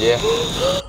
Yeah.